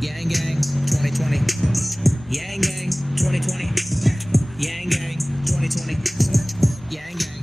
Yang Gang 2020. Yang Gang 2020. Yang Gang 2020. Yang Gang.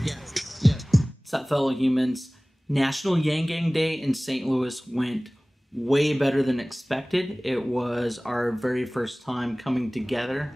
Yeah, yeah. What's up, fellow humans? National Yang Gang Day in St. Louis went way better than expected. It was our very first time coming together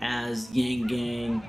as Yang Gang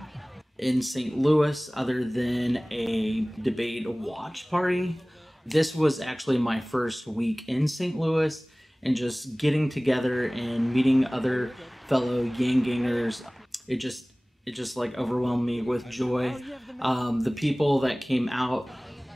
in St. Louis, other than a debate watch party. This was actually my first week in St. Louis and just getting together and meeting other fellow Yang Gangers. It just it just like overwhelmed me with joy. Um, the people that came out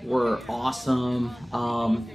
were awesome. Um,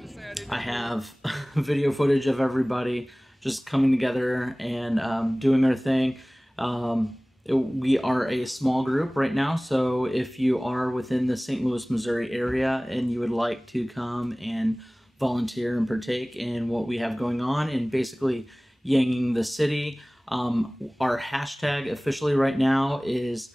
I have video footage of everybody just coming together and um, doing our thing. Um, it- we are a small group right now, so if you are within the St. Louis, Missouri area and you would like to come and volunteer and partake in what we have going on and basically yanging the city, um, our hashtag officially right now is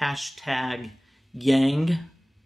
hashtag Yang,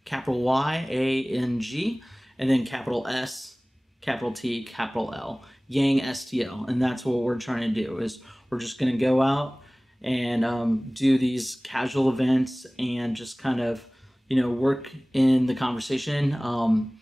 capital Y A N G, and then capital S, capital T, capital L, Yang STL, and that's what we're trying to do. Is we're just gonna go out and um, do these casual events and just kind of, you know, work in the conversation. Um,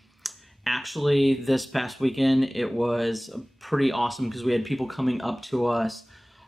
actually, this past weekend it was pretty awesome because we had people coming up to us.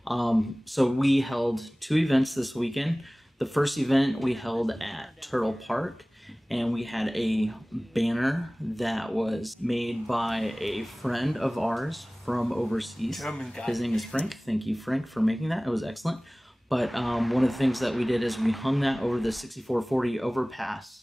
Um, so we held two events this weekend. The first event we held at Turtle Park, and we had a banner that was made by a friend of ours from overseas. His name is Frank. Thank you, Frank, for making that. It was excellent. But um, one of the things that we did is we hung that over the 6440 overpass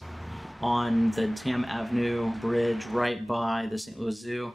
on the Tamm Avenue Bridge right by the St. Louis Zoo.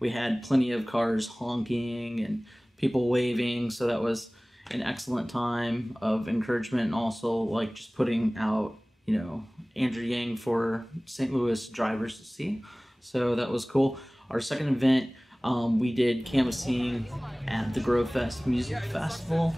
We had plenty of cars honking and people waving, so that was an excellent time of encouragement and also like just putting out, you know, Andrew Yang for St. Louis drivers to see. So that was cool. Our second event, um, we did canvassing at the Grove Fest Music Festival,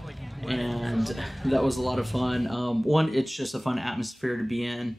and that was a lot of fun. Um, one, it's just a fun atmosphere to be in,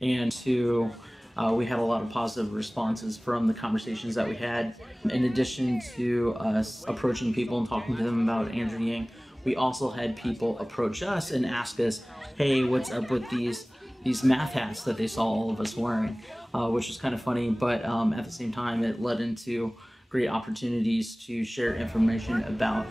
and two, uh, we had a lot of positive responses from the conversations that we had. In addition to us approaching people and talking to them about Andrew Yang, we also had people approach us and ask us, "Hey, what's up with these these math hats that they saw all of us wearing?" Uh, which was kind of funny, but um, at the same time, it led into great opportunities to share information about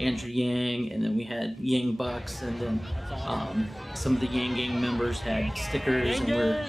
Andrew Yang, and then we had Yang Bucks, and then um, some of the Yang Gang members had stickers, and we're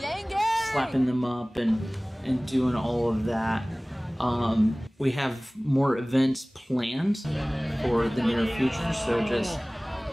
slapping them up and and doing all of that. Um, we have more events planned for the near future, so just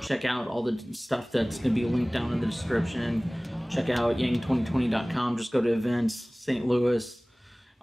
check out all the stuff that's going to be linked down in the description. Check out yang2020.com. Just go to events, St. Louis.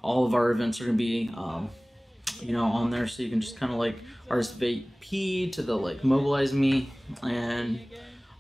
All of our events are going to be, um, you know, on there, so you can just kind of like RSVP to the like mobilize me, and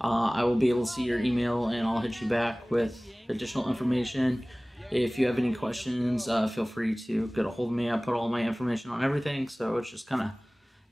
uh, I will be able to see your email, and I'll hit you back with additional information. If you have any questions, uh, feel free to get a hold of me. I put all my information on everything, so it's just kind of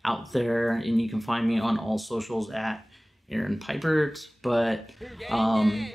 out there, and you can find me on all socials at Aaron Peipert. But um,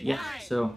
yeah, so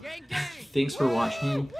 thanks for watching,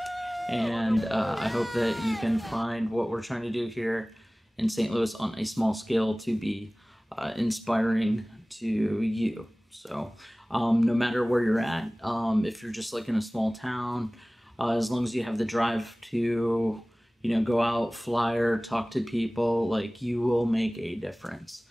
and uh, I hope that you can find what we're trying to do here in St. Louis on a small scale to be uh, inspiring to you. So, um, no matter where you're at, um, if you're just like in a small town, uh, as long as you have the drive to, you know, go out, flyer, talk to people, like you will make a difference.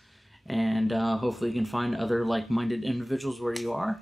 And uh, hopefully, you can find other like minded individuals where you are.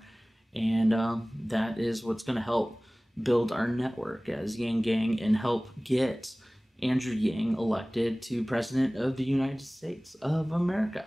And um, that is what's going to help build our network as Yang Gang and help get Andrew Yang elected to President of the United States of America.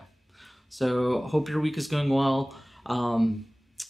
So hope your week is going well, um,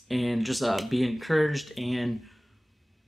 and just uh, be encouraged. And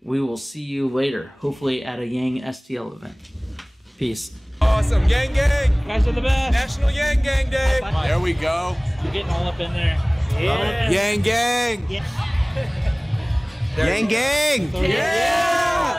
we will see you later, hopefully at a Yang STL event. Peace. Awesome. Gang gang. Guys are the best. National Yang Gang Day. There we go. You're getting all up in there. Yeah. Yang gang. Yeah. Yang gang. Yeah.